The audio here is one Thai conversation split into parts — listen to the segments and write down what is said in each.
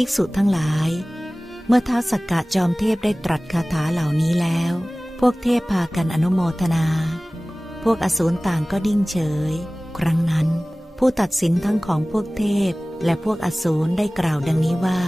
ภิกษุทั้งหลาย เมื่อท้าวสักกะจอมเทพได้ตรัสคาถาเหล่านี้แล้ว พวกเทพพากันอนุโมทนา พวกอสูรต่างก็ดิ้งเฉย ครั้งนั้น ผู้ตัดสินทั้งของพวกเทพ และพวกอสูรได้กล่าวดังนี้ว่า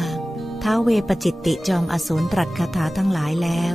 ท้าวเวปจิตติจอมอสูรตรัสคาถาทั้งหลายแล้ว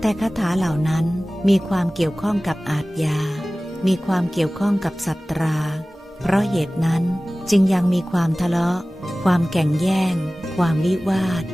แต่คาถาเหล่านั้นมีความเกี่ยวข้องกับอาทยา มีความเกี่ยวข้องกับสัตรา เพราะเหตุนั้น จึงยังมีความทะเลาะ ความแก่งแย่ง ความวิวาท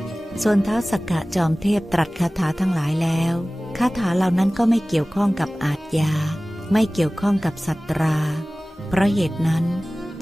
ส่วนท้าวสักกะจอมเทพตรัสคาถาทั้งหลายแล้วคาถาเหล่านั้นก็ไม่เกี่ยวข้องกับอาทยา ไม่เกี่ยวข้องกับสัตรา เพราะเหตุนั้น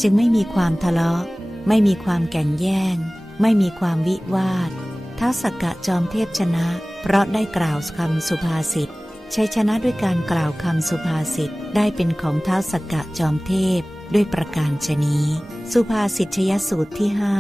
จึงไม่มีความทะเลาะ ไม่มีความแก่งแย่ง ไม่มีความวิวาทท้าวสักกะจอมเทพชนะ เพราะได้กล่าวคำสุภาษิตชัยชนะด้วยการกล่าวคำสุภาษิตได้เป็นของท้าวสักกะจอมเทพ ด้วยประการชนี้ สุภาษิตชยสูตรที่ห้า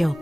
จบ